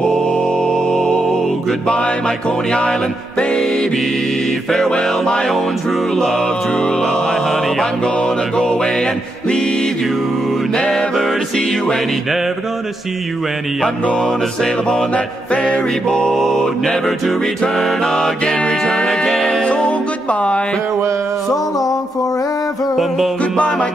Oh, goodbye, my Coney Island baby. Farewell, my own true love, true love, my honey. I'm gonna go away and leave you, never to see you any. Never gonna see you any. I'm gonna sail upon that ferry boat, never to return again, return again. So goodbye. Farewell. So long forever. Bum, bum. Goodbye, my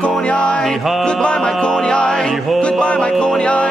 Coney Island. Goodbye, my Coney Island. Goodbye, my Coney Island.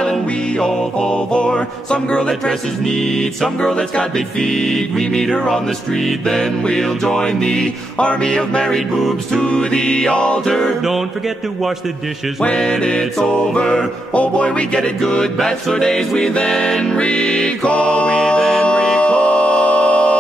We all fall for some girl that dresses neat, some girl that's got big feet. We meet her on the street, then we'll join the army of married boobs to the altar. Don't forget to wash the dishes When it's over, oh boy, we get it good. Bachelor days we then recall. We then recall.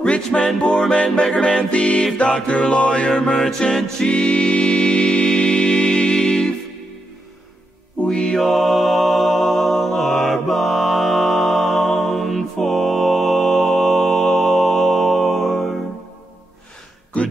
Rich man, poor man, beggar man, thief, doctor, lawyer, merchant, chief.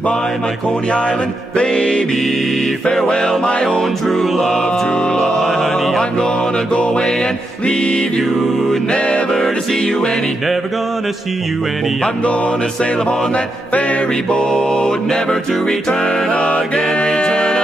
Goodbye, my Coney Island baby. Farewell, my own true love, true love, honey. I'm gonna go away and leave you, never to see you any. Never gonna see you any. I'm gonna sail upon that ferry boat, never to return again, return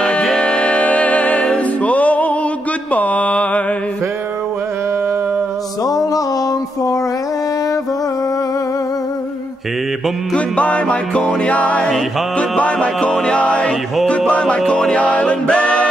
again. So goodbye. Farewell. So long forever. Hey, bum. Goodbye, my Coney Island. Goodbye, my Coney Island. Goodbye, my Coney Island. Bell.